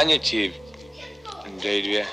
A kanje ti... Gdje